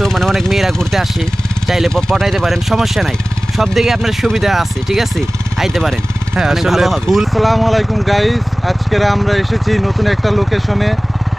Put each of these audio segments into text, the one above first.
মানুষও মানে অনেক মেয়েরা ঘুরতে আসে চাইলে পটাইতে পারেন সমস্যা নাই। সব দিকে আপনার সুবিধা আছে ঠিক আছে? আইতে পারেন হ্যাঁ আসলে ফুল সালাম আলাইকুম গাইস আজকের আমরা এসেছি নতুন একটা লোকেশনে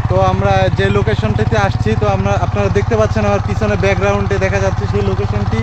তো আমরা যে লোকেশনটিতে আসছি তো আমরা আপনারা দেখতে পাচ্ছেন আমার পিছনে ব্যাকগ্রাউন্ডে দেখা যাচ্ছে সেই লোকেশনটি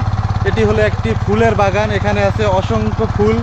এটি হলো একটি ফুলের বাগান এখানে আছে অসংখ্য ফুল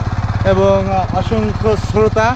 এবং অসংখ্য শ্রোতা।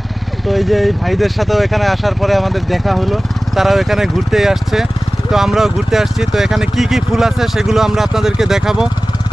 তো এই যে এই ভাইদের সাথেও এখানে আসার পরে আমাদের দেখা হলো তারাও এখানে ঘুরতেই আসছে। তো আমরাও ঘুরতে আসছি। তো এখানে কি কি ফুল আছে সেগুলো আমরা আপনাদেরকে দেখাবো।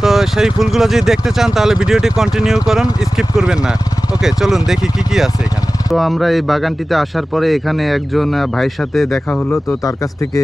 তো সেই ফুলগুলো যদি দেখতে চান তাহলে ভিডিওটি কন্টিনিউ করুন স্কিপ করবেন না। ওকে চলুন দেখি কি কি আছে এখানে। তো আমরা এই বাগানটিতে আসার পরে এখানে একজন ভাইয়ের সাথে দেখা হলো। তো তার কাছ থেকে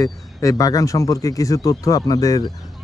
এই বাগান সম্পর্কে কিছু তথ্য আপনাদের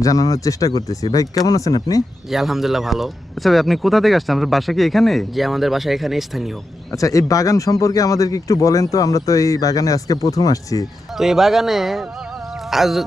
জানানোর চেষ্টা করতেছি। ভাই কেমন আছেন আপনি? জি আলহামদুলিল্লাহ ভালো। আচ্ছা ভাই আপনি কোথা থেকে আসছেন? আপনার বাসা কি এখানে? যে আমাদের বাসা এখানে স্থানীয়। আচ্ছা এই বাগান সম্পর্কে আমাদেরকে একটু বলেন তো। আমরা তো এই বাগানে আজকে প্রথম আসছি। তো এই বাগানে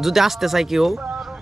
যদি আসতে চাই কেউ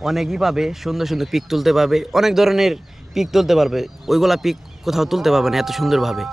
অনেকই পাবে সুন্দর সুন্দর পিক তুলতে পারবে অনেক ধরনের পিক তুলতে পারবে। ওইগুলা পিক কোথাও তুলতে পারবে না এত সুন্দরভাবে।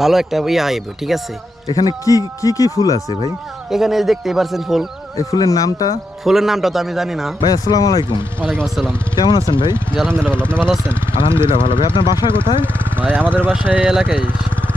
ভালো একটা ইয়ে আইবে ঠিক আছে? এখানে কি কি কি ফুল আছে ভাই? এখানে দেখতেই পারছেন ফুল। এই ফুলের নামটা? ফুলের নামটা তো আমি জানি না। ভাই আসসালামু আলাইকুম। ওয়ালাইকুম আসসালাম। কেমন আছেন ভাই? জি আলহামদুলিল্লাহ ভালো। আপনি ভালো আছেন? আলহামদুলিল্লাহ ভালো। ভাই আপনার বাসা কোথায়? ভাই আমাদের বাসায় এই এলাকায়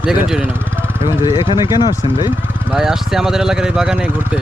বেগুন চুরি না এবং এখানে কেন আসছেন ভাই? ভাই আসছে আমাদের এলাকার এই বাগানে ঘুরতে।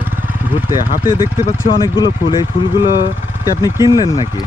ঘুরতে। হাতে দেখতে পাচ্ছি অনেকগুলো ফুল। এই ফুলগুলো কি আপনি কিনলেন নাকি?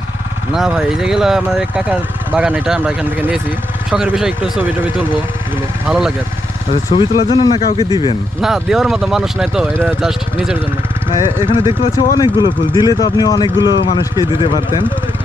না ভাই এই যেগুলো আমাদের কাকার বাগান এটা আমরা এখান থেকে নিয়েছি। শখের বিষয় একটু ছবি টবি তুলবো এগুলো ভালো লাগে। আচ্ছা ছবি তোলার জন্য না কাউকে দিবেন? না দেওয়ার মতো মানুষ নাই তো এটা জাস্ট নিজের জন্য। না এখানে দেখতে পাচ্ছি অনেকগুলো ফুল। দিলে তো আপনি অনেকগুলো মানুষকে দিতে পারতেন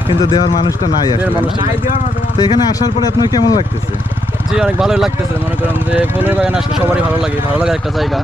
কিন্তু দেওয়ার মানুষটা নাই আর তো এখানে আসার পরে আপনার কেমন লাগতেছে? জি অনেক ভালোই লাগতেছে মনে করেন যে ফুলের বাগানে আসলে সবারই ভালো লাগে ভালো লাগে একটা জায়গা।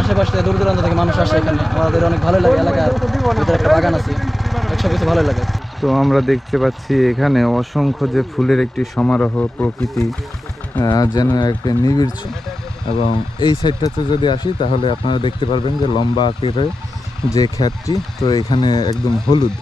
আশেপাশে দূর দূরান্ত থেকে মানুষ আসে এখানে। আমাদের অনেক ভালো লাগে, এলাকার ভিতরে একটা বাগান আছে। সব কিছু ভালোই লাগে। তো আমরা দেখতে পাচ্ছি এখানে অসংখ্য যে ফুলের একটি সমারোহ প্রকৃতি যেন এক নিবিড় এবং এই সাইডটাতে যদি আসি, তাহলে আপনারা দেখতে পারবেন যে লম্বা আকারে যে খ্যাতটি তো এখানে একদম হলুদ।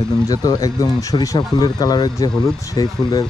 একদম যত একদম সরিষা ফুলের কালারের যে হলুদ, সেই ফুলের,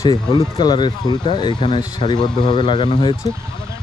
সেই হলুদ কালারের ফুলটা এখানে সারিবদ্ধভাবে লাগানো হয়েছে।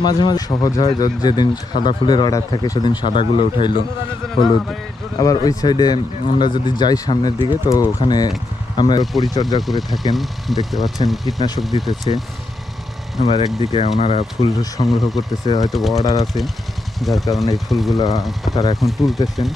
মাঝে মাঝে সহজ হয় যেদিন সাদা ফুলের অর্ডার থাকে, সেদিন সাদাগুলো উঠাইলো, হলুদ। আবার ওই সাইডে আমরা যদি যাই সামনের দিকে, তো ওখানে আমরা পরিচর্যা করে থাকেন। দেখতে পাচ্ছেন কীটনাশক দিতেছে। আবার একদিকে ওনারা ফুল সংগ্রহ করতেছে, হয়তো অর্ডার আছে, যার কারণে এই ফুলগুলো তারা এখন তুলতেছেন।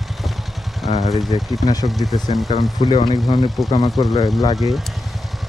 আর এই যে কীটনাশক দিতেছেন, কারণ ফুলে অনেক ধরনের পোকামাকড় লাগে।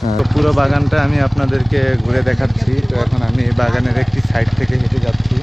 তো পুরো বাগানটা আমি আপনাদেরকে ঘুরে দেখাচ্ছি। তো এখন আমি বাগানের একটি সাইড থেকে হেঁটে যাচ্ছি।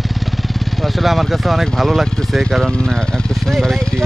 তো আসলে আমার কাছে অনেক ভালো লাগতেছে কারণ এত সুন্দর একটি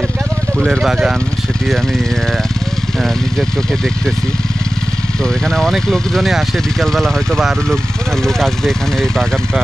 ফুলের বাগান সেটি আমি নিজের চোখে দেখতেছি। তো এখানে অনেক লোকজনই আসে বিকালবেলা হয়তো বা আরও লোক লোক আসবে এখানে এই বাগানটা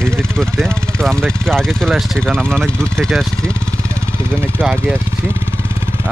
ভিজিট করতে। তো আমরা একটু আগে চলে আসছি কারণ আমরা অনেক দূর থেকে আসছি। সেজন্য একটু আগে আসছি।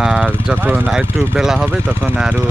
আর যখন আর একটু বেলা হবে তখন আরও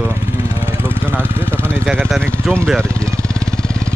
লোকজন আসবে তখন এই জায়গাটা অনেক জমবে আর কি।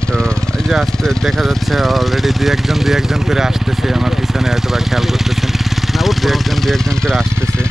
তো এই যে আসতে দেখা যাচ্ছে অলরেডি দু একজন দুই একজন করে আসতেছে আমার পিছনে হয়তো বা খেয়াল করতেছেন। না দু একজন দুই একজন করে আসতেছে।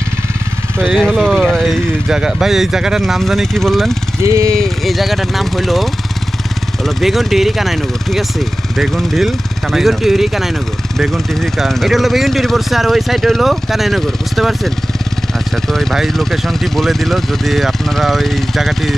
তো এই হলো এই জায়গা ভাই এই জায়গাটার নাম জানি কি বললেন? যে এই জায়গাটার নাম হলো হলো বেগুন টিহরি কানাইনগর ঠিক আছে? বেগুন ঢিল কানাইনগর। বেগুন টিহরি কানাইনগর। বেগুন টিহরি কারণ এটা হলো বেগুন টিহরি পড়ছে আর ওই সাইড হলো কানাইনগর বুঝতে পারছেন? আচ্ছা তো এই ভাই লোকেশনটি বলে দিল যদি আপনারা ওই জায়গাটি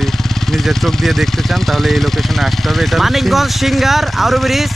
নিজের চোখ দিয়ে দেখতে চান তাহলে এই লোকেশনে আসতে হবে। এটা মানিকগঞ্জ সিঙ্গার আউরো ব্রিজ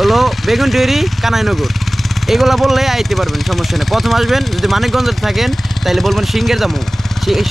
হলো বেগুন টিহরি কানাইনগর। এগুলা বললে আইতে পারবেন সমস্যা নেই। প্রথম আসবেন যদি মানিকগঞ্জে থাকেন তাহলে বলবেন সিঙ্গের দামো।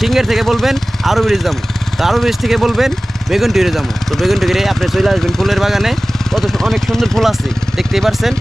সিঙ্গের থেকে বলবেন আরও ব্রিজ দামো। তো আরও ব্রিজ থেকে বলবেন বেগুন টিহরি দামো। তো বেগুন টিহরি আপনি চলে আসবেন ফুলের বাগানে। কত অনেক সুন্দর ফুল আছে দেখতেই পারছেন।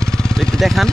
একটু দেখান।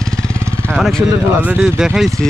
অনেক সুন্দর ফুল। অলরেডি দেখাইছি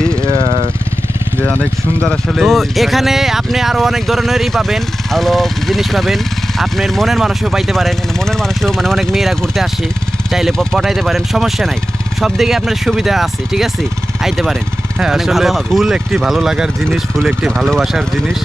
যে অনেক সুন্দর আসলে তো এখানে আপনি আরও অনেক ধরনেরই পাবেন হলো জিনিস পাবেন। আপনার মনের মানুষও পাইতে পারেন মানে মনের মানুষও মানে অনেক মেয়েরা ঘুরতে আসে চাইলে পটাইতে পারেন সমস্যা নাই। সব দিকে আপনার সুবিধা আছে ঠিক আছে? আইতে পারেন হ্যাঁ আসলে ফুল একটি ভালো লাগার জিনিস ফুল একটি ভালোবাসার জিনিস।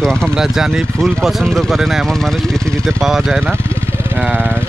তো আমরা জানি ফুল পছন্দ করে না এমন মানুষ পৃথিবীতে পাওয়া যায় না।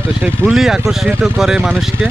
তো সেই ফুলই আকর্ষিত করে মানুষকে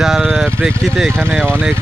যার প্রেক্ষিতে এখানে অনেক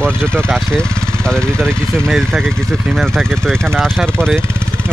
পর্যটক আসে। তাদের ভিতরে কিছু মেল থাকে কিছু ফিমেল থাকে। তো এখানে আসার পরে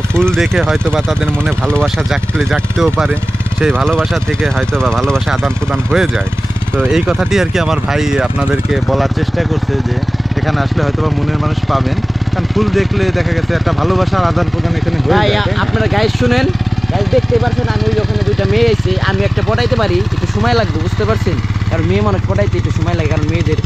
ফুল দেখে হয়তো বা তাদের মনে ভালোবাসা জাগলে জাগতেও পারে। সেই ভালোবাসা থেকে হয়তো বা ভালোবাসা আদান প্রদান হয়ে যায়। তো এই কথাটি আর কি আমার ভাই আপনাদেরকে বলার চেষ্টা করছে যে এখানে আসলে হয়তো বা মনের মানুষ পাবেন। কারণ ফুল দেখলে দেখা গেছে একটা ভালোবাসার আদান প্রদান এখানে হয়ে যায় আপনারা গাইজ শুনেন। গাইজ দেখতে পারছেন আমি ওই ওখানে দুইটা মেয়ে এসে আমি একটা পটাইতে পারি একটু সময় লাগবে বুঝতে পারছেন? কারণ মেয়ে মানুষ পটাইতে একটু সময় লাগে কারণ মেয়েদের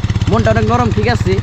মনটা অনেক নরম ঠিক আছে?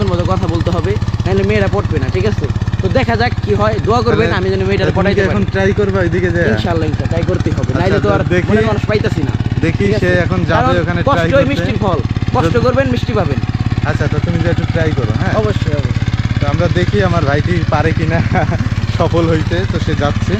সুন্দর মতো কথা বলতে হবে নাহলে মেয়েরা পড়বে না ঠিক আছে? তো দেখা যাক কি হয় দোয়া করবেন আমি যেন মেয়েটা তুমি কি এখন ট্রাই করবে ওইদিকে যে ইনশাআল্লাহ ইনশাআল্লাহ তাই করতে হবে আচ্ছা, নাইলে তো আর দেখি- মনের মানুষ পাইতাছি না দেখি সে এখন যাবে ওখানে ট্রাই করতে। মিষ্টির ফল কষ্ট করবেন মিষ্টি পাবেন। আচ্ছা তো তুমি যে একটু ট্রাই করো হ্যাঁ? অবশ্যই অবশ্যই। তো আমরা দেখি আমার ভাইটি পারে কিনা সফল হইতে তো সে যাচ্ছে।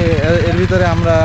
এর- ভিতরে আমরা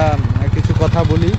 কিছু কথা বলি।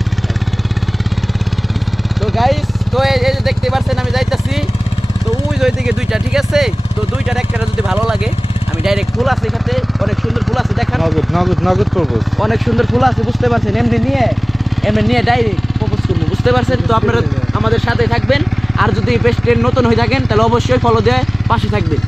তো গাইস তো এই যে দেখতে পাচ্ছেন আমি যাইতাছি। তো ওই ওইদিকে দুইটা ঠিক আছে? তো দুইটার একটা যদি ভালো লাগে আমি ডাইরেক্ট ফুল আছে এখানে অনেক সুন্দর ফুল আছে দেখান। নগদ নগদ নগদ প্রপোজ। অনেক সুন্দর ফুল আছে বুঝতে পারছেন? এমনি নিয়ে এমনি নিয়ে ডাইরেক্ট প্রপোজ করব বুঝতে পারছেন? তো আপনারা আমাদের সাথে থাকবেন। আর যদি বেস্ট ট্রেন নতুন হয়ে থাকেন তাহলে অবশ্যই ফলো দেয় পাশে থাকবেন।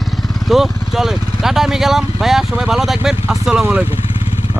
তো চলে টাটা আমি গেলাম। ভাইয়া সবাই ভালো থাকবেন। আসসালামু আলাইকুম।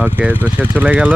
ওকে তো সে চলে গেল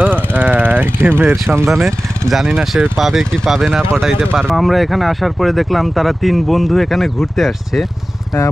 মেয়ের সন্ধানে। জানি না সে পাবে কি পাবে না পটাইতে পারবে। আমরা এখানে আসার পরে দেখলাম তারা তিন বন্ধু এখানে ঘুরতে আসছে।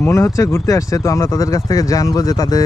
মনে হচ্ছে ঘুরতে আসছে তো আমরা তাদের কাছ থেকে জানব যে তাদের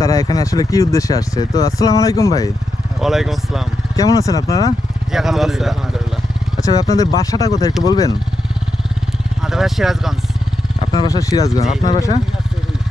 তারা এখানে আসলে কি উদ্দেশ্যে আসছে। তো আসসালামু আলাইকুম ভাই। ওয়ালাইকুম আসসালাম। কেমন আছেন আপনারা? আচ্ছা ভাই, আপনাদের বাসাটা কোথায় একটু বলবেন? সিরাজগঞ্জ। আপনার বাসা সিরাজগঞ্জ। আপনার বাসা?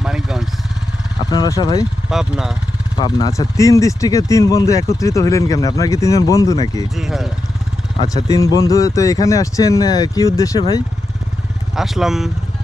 মানিকগঞ্জ। আপনার বাসা ভাই? পাবনা। পাবনা আচ্ছা তিন ডিস্ট্রিক্টে তিন বন্ধু একত্রিত হইলেন কেমনে? আপনার কি তিনজন বন্ধু নাকি? জি জি। আচ্ছা তিন বন্ধু তো এখানে আসছেন কি উদ্দেশ্যে ভাই? আসলাম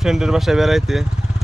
ফ্রেন্ডের বাসায় বেড়াইতে।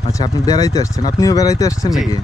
আচ্ছা আপনি বেড়াইতে আসছেন। আপনিও বেড়াইতে আসছেন নাকি?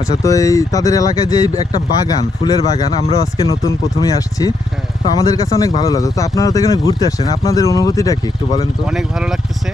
আচ্ছা তো এই তাদের এলাকায় যে একটা বাগান ফুলের বাগান আমরা আজকে নতুন প্রথমেই আসছি। হ্যাঁ। তো আমাদের কাছে অনেক ভালো লাগে তো আপনারা তো এখানে ঘুরতে আসছেন। আপনাদের অনুভূতিটা কি একটু বলেন তো? অনেক ভালো লাগতেছে।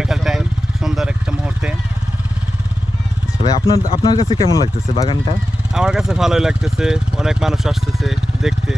বিকাল টাইম সুন্দর একটা মুহূর্তে। ভাই আপনার আপনার কাছে কেমন লাগতেছে বাগানটা? আমার কাছে ভালোই লাগতেছে অনেক মানুষ আসতেছে দেখতে।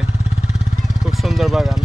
খুব সুন্দর বাগান।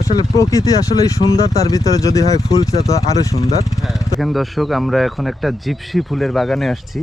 আসলে প্রকৃতি আসলেই সুন্দর তার ভিতরে যদি হয় ফুলটা তো আরও সুন্দর। হ্যাঁ। দেখেন দর্শক আমরা এখন একটা জিপসি ফুলের বাগানে আসছি।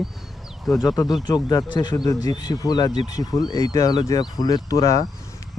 তো যতদূর চোখ যাচ্ছে শুধু জিপসি ফুল আর জিপসি ফুল এইটা হলো যে ফুলের তোড়া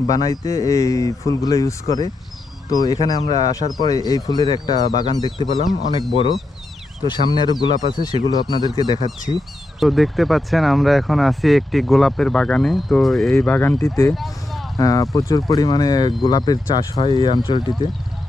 বানাইতে এই ফুলগুলো ইউজ করে। তো এখানে আমরা আসার পরে এই ফুলের একটা বাগান দেখতে পেলাম অনেক বড়। তো সামনে আরও গোলাপ আছে সেগুলো আপনাদেরকে দেখাচ্ছি। তো দেখতে পাচ্ছেন আমরা এখন আছি একটি গোলাপের বাগানে। তো এই বাগানটিতে প্রচুর পরিমাণে গোলাপের চাষ হয় এই অঞ্চলটিতে।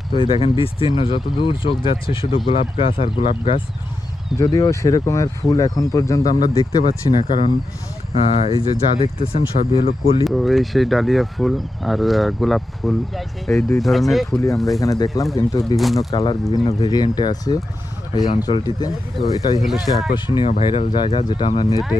তো এই দেখেন বিস্তীর্ণ যত দূর চোখ যাচ্ছে শুধু গোলাপ গাছ আর গোলাপ গাছ। যদিও সেরকমের ফুল এখন পর্যন্ত আমরা দেখতে পাচ্ছি না কারণ এই যে যা দেখতেছেন সবই হলো কলি। তো এই সেই ডালিয়া ফুল আর গোলাপ ফুল এই দুই ধরনের ফুলই আমরা এখানে দেখলাম। কিন্তু বিভিন্ন কালার বিভিন্ন ভেরিয়েন্টে আছে। এই অঞ্চলটিতে। তো এটাই হলো সে আকর্ষণীয় ভাইরাল জায়গা যেটা আমরা নেটে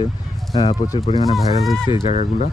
প্রচুর পরিমাণে ভাইরাল হয়েছে এই জায়গাগুলো।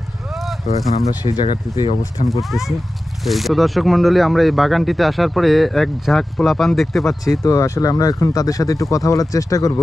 তো এখন আমরা সেই জায়গাটিতেই অবস্থান করতেছি। তো এই তো দর্শক মণ্ডলী আমরা এই বাগানটিতে আসার পরে এক ঝাঁক পোলাপান দেখতে পাচ্ছি। তো আসলে আমরা এখন তাদের সাথে একটু কথা বলার চেষ্টা করব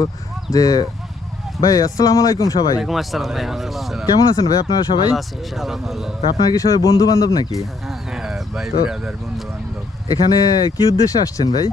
যে ভাই আসসালামু আলাইকুম সবাই। ভাই কেমন আছেন ভাই আপনারা সবাই? তো আপনারা কি সবাই বন্ধু বান্ধব নাকি? হ্যাঁ বান্ধব এখানে কি উদ্দেশ্যে আসছেন ভাই?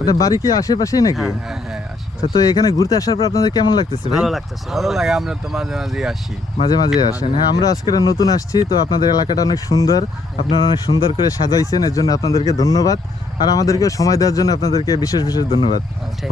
আপনার বাড়ি কি আশেপাশেই নাকি? হ্যাঁ হ্যাঁ। আচ্ছা, তো এখানে ঘুরতে আসার পর আপনাদের কেমন লাগতেছে ভাই? লাগতেছে ভালো লাগে আমরা তো মাঝে মাঝে আসি। মাঝে মাঝে আসেন। হ্যাঁ আমরা আজকে নতুন আসছি তো আপনাদের এলাকাটা অনেক সুন্দর। আপনারা অনেক সুন্দর করে সাজাইছেন এর জন্য আপনাদেরকে ধন্যবাদ। আর আমাদেরকে সময় দেওয়ার জন্য আপনাদেরকে বিশেষ বিশেষ ধন্যবাদ।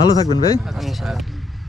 ভালো থাকবেন ভাই।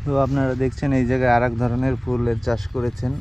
তো আপনারা দেখছেন এই জায়গায় আর এক ধরনের ফুলের চাষ করেছেন।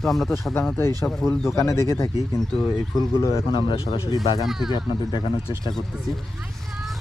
তো আমরা তো সাধারণত এইসব ফুল দোকানে দেখে থাকি কিন্তু এই ফুলগুলো এখন আমরা সরাসরি বাগান থেকে আপনাদের দেখানোর চেষ্টা করতেছি।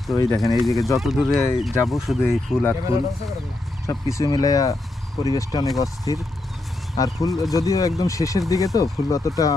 তো এই দেখেন, এই দিকে যত দূরে যাব শুধু এই ফুল আর ফুল। সব কিছু মিলে পরিবেশটা অনেক অস্থির। আর ফুল যদিও একদম শেষের দিকে তো, ফুল অতটা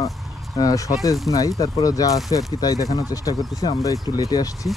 সতেজ নাই। তারপরে যা আছে আর কি তাই দেখানোর চেষ্টা করতেছি। আমরা একটু লেটে আসছি,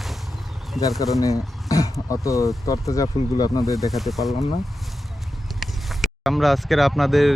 যার কারণে অত তরতাজা ফুলগুলো আপনাদের দেখাতে পারলাম না। আমরা আজকের আপনাদের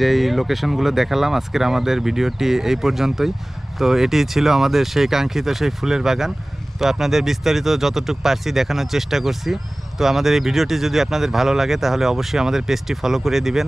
যেই লোকেশনগুলো দেখালাম, আজকের আমাদের ভিডিওটি এই পর্যন্তই। তো এটি ছিল আমাদের সেই কাঙ্ক্ষিত সেই ফুলের বাগান। তো আপনাদের বিস্তারিত যতটুকু পারছি দেখানোর চেষ্টা করছি। তো আমাদের এই ভিডিওটি যদি আপনাদের ভালো লাগে তাহলে অবশ্যই আমাদের পেজটি ফলো করে দিবেন।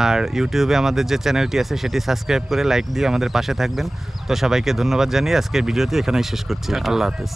আর ইউটিউবে আমাদের যে চ্যানেলটি আছে সেটি সাবস্ক্রাইব করে লাইক দিয়ে আমাদের পাশে থাকবেন। তো সবাইকে ধন্যবাদ জানিয়ে আজকের ভিডিওটি এখানেই শেষ করছি। আল্লাহ হাফেজ।